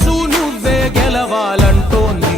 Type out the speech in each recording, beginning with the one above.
ప్రతి నువ్వే గెలవాలంటోంది.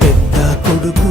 పెద్ద కొడుకు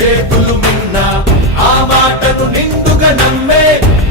చేతులు మిన్న ఆ మాటను నిండుగా నమ్మే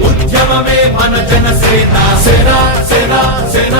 ఉద్యమమే మన జనసేన. సేన సేన సేన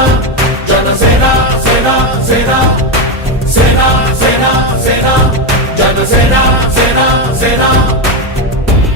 జనసేన సేన సేన సేన సేన సేన జనసేన సేన సేన.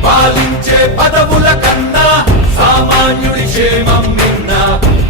పాలించే పదవుల కన్నా సామాన్యుడి క్షేమం నిన్న.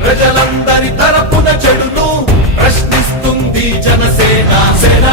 ప్రజలందరి తరపున చెడును ప్రశ్నిస్తుంది జనసేన. సేన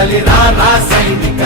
కదలి రా సైనిక.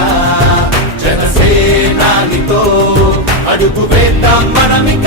జనసేనానితో అడుగు వేద్దాం మనమిక.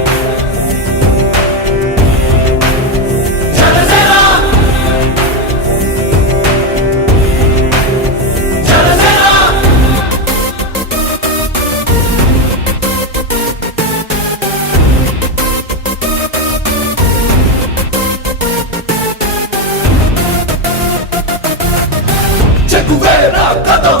చెక్కువేరా కథం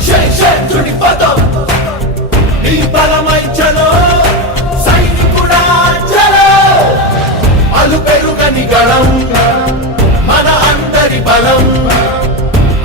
శేషేంద్రుడి పదం. నీ బలమై చలో సైనికుడా చలో. అలు పెరుగని గళం మన అందరి బలం.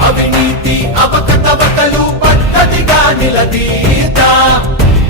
అవినీతి అవకతవకలు పద్ధతిగా నిలదీత.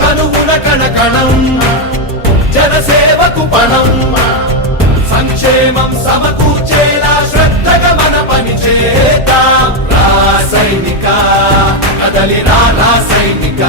తనువున కణ కణం కదలిరా నా సైనిక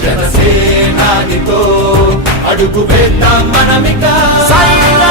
జనసేనాదితో అడుగు పెద్దాం మనమిక. సైనా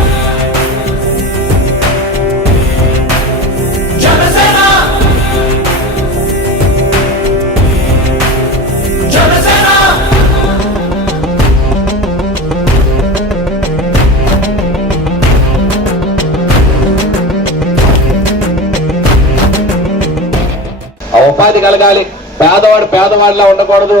కలగాలి. పేదవాడు పేదవాడిలా ఉండకూడదు.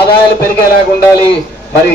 ఆదాయాలు పెరిగేలాగా ఉండాలి. మరి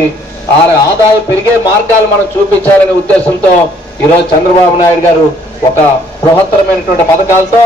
ఆ ఆదాయాలు పెరిగే మార్గాలు మనం చూపించాలనే ఉద్దేశంతో ఈరోజు చంద్రబాబు నాయుడు గారు ఒక బృహత్తరమైనటువంటి పథకాలతో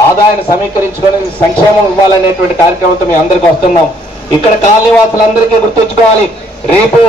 ఆదాయాన్ని సమీకరించుకొని సంక్షేమం ఇవ్వాలనేటువంటి కార్యక్రమంతో మేము అందరికి వస్తున్నాం. ఇక్కడ కాలనీవాసులందరికీ గుర్తుంచుకోవాలి. రేపు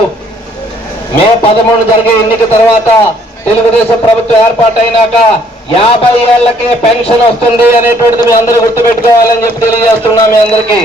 మే పదమూడు జరిగే ఎన్నిక తర్వాత తెలుగుదేశం ప్రభుత్వం ఏర్పాటైనాక యాభై ఏళ్ళకే పెన్షన్ వస్తుంది అనేటువంటిది మీ అందరూ గుర్తుపెట్టుకోవాలని చెప్పి తెలియజేస్తున్నా మీ అందరికీ.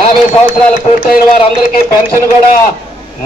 యాభై సంవత్సరాలు పూర్తయిన వారందరికీ పెన్షన్ కూడా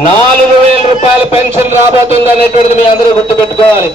నాలుగు వేల రూపాయల పెన్షన్ రాబోతుంది అనేటువంటిది మీ అందరూ గుర్తుపెట్టుకోవాలి.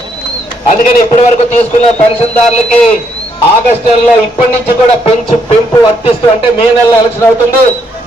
అందుకని ఇప్పటి వరకు తీసుకున్న పెన్షన్దారులకి ఆగస్టు నెలలో ఇప్పటి నుంచి కూడా పెంచు పెంపు వర్తిస్తూ అంటే మే నెలలో ఎలక్షన్ అవుతుంది.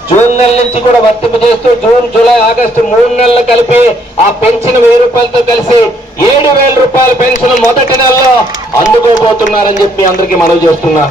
జూన్ నెల నుంచి కూడా వర్తింపు చేస్తూ జూన్ జూలై ఆగస్టు మూడు నెలలు కలిపి ఆ పెన్షన్ వెయ్యి రూపాయలతో కలిసి ఏడు వేల రూపాయల పెన్షన్ మొదటి నెలలో అందుకోబోతున్నారని చెప్పి అందరికీ మనవి చేస్తున్నా.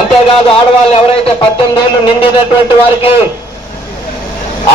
అంతేకాదు ఆడవాళ్ళు ఎవరైతే పద్దెనిమిది ఏళ్ళు నిండినటువంటి వారికి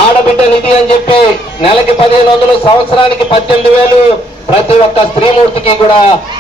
ఆడబిడ్డ నిధి అని చెప్పి నెలకి పదిహేను వందలు సంవత్సరానికి పద్దెనిమిది వేలు ప్రతి ఒక్క స్త్రీమూర్తికి కూడా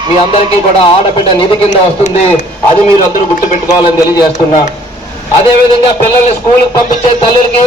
మీ అందరికీ కూడా ఆడబిడ్డ నిధి కింద వస్తుంది. అది మీరు అందరూ గుర్తుపెట్టుకోవాలని తెలియజేస్తున్నా. అదేవిధంగా పిల్లల్ని స్కూల్కి పంపించే తల్లులకి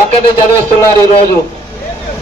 ఒక్కరిని చదివిస్తున్నారు ఈరోజు.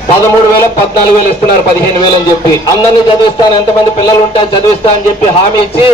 పదమూడు వేల పద్నాలుగు వేలు ఇస్తున్నారు పదిహేను వేలు అని చెప్పి. అందరినీ చదివిస్తాను ఎంతమంది పిల్లలు ఉంటే చదివిస్తా అని చెప్పి హామీ ఇచ్చి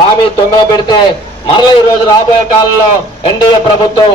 హామీ తొమ్మిది పెడితే మరలా ఈ రోజు రాబోయే కాలంలో ఎన్డీఏ ప్రభుత్వం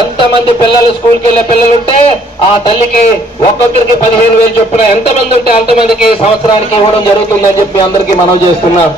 ఎంతమంది పిల్లలు స్కూల్కి వెళ్ళే పిల్లలు ఉంటే ఆ తల్లికి ఒక్కొక్కరికి పదిహేను వేలు చొప్పున ఎంతమంది ఉంటే అంతమందికి సంవత్సరానికి ఇవ్వడం జరుగుతుందని చెప్పి అందరికీ మనం చేస్తున్నాం.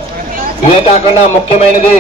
ఇవే కాకుండా ముఖ్యమైనది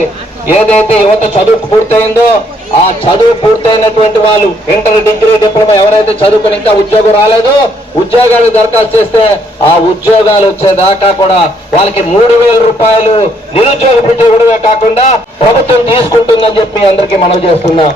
ఏదైతే యువత చదువు పూర్తయిందో ఆ చదువు పూర్తయినటువంటి వాళ్ళు ఇంటర్ డిగ్రీ డిప్లొమా ఎవరైతే చదువుకుని ఇంకా ఉద్యోగం రాలేదో ఉద్యోగాలు దరఖాస్తు చేస్తే ఆ ఉద్యోగాలు వచ్చేదాకా కూడా వాళ్ళకి మూడు వేల రూపాయలు నిరుద్యోగ భృతి ఇవ్వడమే కాకుండా ప్రభుత్వం తీసుకుంటుందని చెప్పి అందరికీ మనం చేస్తున్నాం.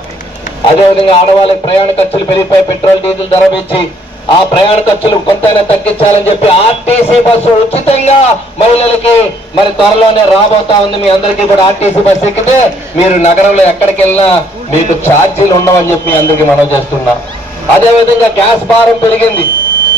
అదేవిధంగా ఆడవాళ్ళకి ప్రయాణ ఖర్చులు పెరిగిపోయి పెట్రోల్ డీజిల్ ధర పెంచి ఆ ప్రయాణ ఖర్చులు కొంతైనా తగ్గించాలని చెప్పి ఆర్టీసీ బస్సు ఉచితంగా మహిళలకి మరి త్వరలోనే రాబోతా ఉంది. మీ అందరికీ కూడా ఆర్టీసీ బస్సు ఎక్కితే మీరు నగరంలో ఎక్కడికి వెళ్ళినా మీకు ఛార్జీలు ఉండవని చెప్పి మీ అందరికీ మనం చేస్తున్నా. అదే విధంగా గ్యాస్ భారం పెరిగింది.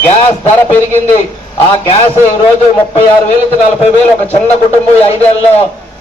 గ్యాస్ ధర పెరిగింది. ఆ గ్యాస్ ఈ రోజు ముప్పై ఆరు వేలు నలభై వేలు ఒక చిన్న కుటుంబం ఈ ఐదేళ్ళలో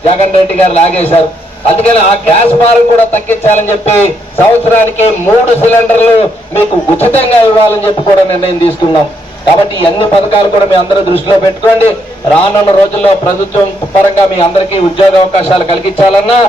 జగన్ రెడ్డి గారు లాగేశారు. అందుకని ఆ గ్యాస్ భారం కూడా తగ్గించాలని చెప్పి సంవత్సరానికి మూడు సిలిండర్లు మీకు ఉచితంగా ఇవ్వాలని చెప్పి కూడా నిర్ణయం తీసుకున్నాం. కాబట్టి అన్ని పథకాలు కూడా మీ అందరూ దృష్టిలో పెట్టుకోండి. రానున్న రోజుల్లో ప్రభుత్వం పరంగా మీ అందరికీ ఉద్యోగ అవకాశాలు కలిగించాలన్నా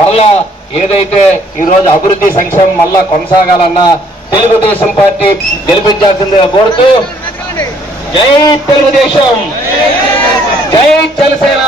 మళ్ళా ఏదైతే ఈ రోజు అభివృద్ధి సంక్షేమం మళ్ళా కొనసాగాలన్నా తెలుగుదేశం పార్టీ గెలిపించాల్సిందిగా కోరుతూ జై తెలుగుదేశం జై జనసేన.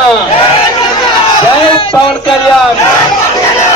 పవన్ కళ్యాణ్.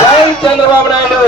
జై చంద్రబాబు నాయుడు.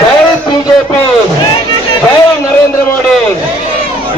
జై బీజేపీ. జై నరేంద్ర మోడీ.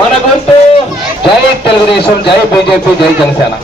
మన గుర్తు జై తెలుగుదేశం జై బీజేపీ జై జనసేన.